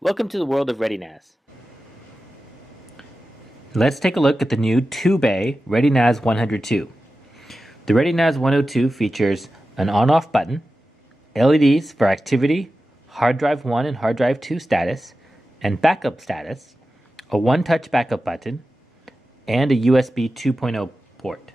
Welcome to the world of ReadyNAS. Let's take a look at the new 2-bay ReadyNAS 102. The ReadyNAS 102 features an on-off button, LEDs for activity, hard drive 1 and hard drive 2 status, and backup status, a one-touch backup button, and a USB 2.0 port.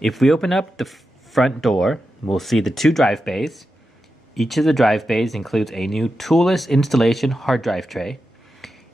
If we open up the front door, we'll see the two drive bays. Each of the drive bays includes a new toolless installation hard drive tray.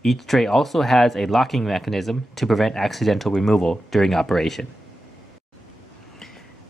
Each tray also has a locking mechanism to prevent accidental removal during operation.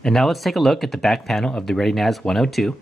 And now let's take a look at the back panel of the ReadyNAS 102.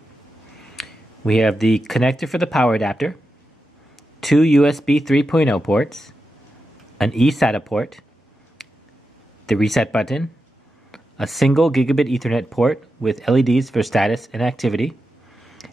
We have the connector for the power adapter, two USB 3.0 ports, an eSATA port, the reset button, a single gigabit Ethernet port with LEDs for status and activity,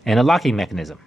and a locking mechanism.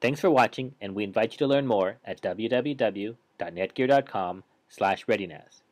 Thanks for watching, and we invite you to learn more at www.netgear.com slash ReadyNAS.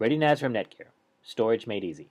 ReadyNAS from Netgear. Storage made easy.